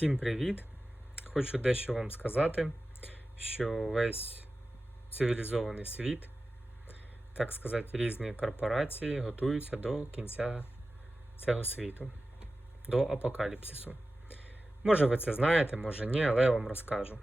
Всім привіт! Хочу дещо вам сказати, що весь цивілізований світ, так сказати, різні корпорації готуються до кінця цього світу, до апокаліпсису. Може ви це знаєте, може ні, але я вам розкажу.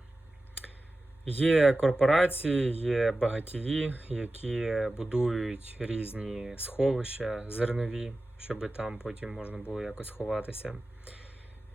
Є корпорації, є багатії, які будують різні сховища зернові, щоб там потім можна було якось ховатися.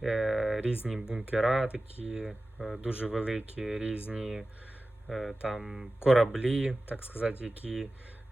Е, Різні бункера, такі е, дуже великі, різні е, там кораблі, так сказати, які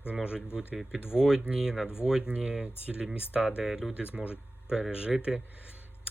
зможуть бути підводні, надводні, цілі міста, де люди зможуть пережити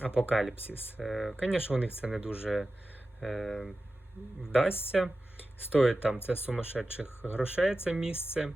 апокаліпсис. Звісно, у них це не дуже вдасться. Стоїть там це сумасшедших грошей, це місце.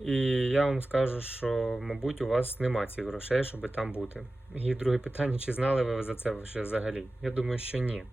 І я вам скажу, що, мабуть, у вас нема цих грошей, щоб там бути. І друге питання: чи знали ви за це ще взагалі? Я думаю, що ні.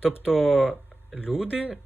Тобто люди,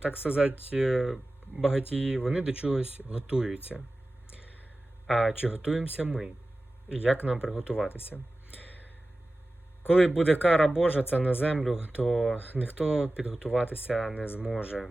так сказати, е, багатії, вони до чогось готуються. А чи готуємося ми? Як нам приготуватися? Коли буде кара Божа ця на землю, то ніхто підготуватися не зможе.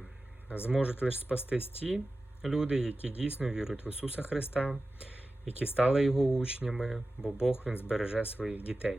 Зможуть лише спастись ті люди, які дійсно вірують в Ісуса Христа, які стали Його учнями, бо Бог Він збереже своїх дітей.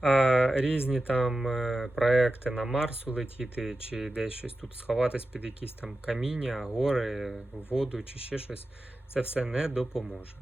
А різні там е, проекти на Марсу летіти, чи десь щось тут сховатись під якісь там каміння, гори, воду чи ще щось, це все не допоможе.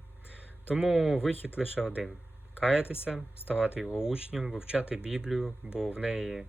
Тому вихід лише один: каятися, ставати його учнем, вивчати Біблію, бо в неї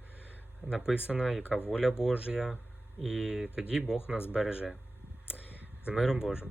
написана яка воля Божя, і тоді Бог нас береже. З миром Божим.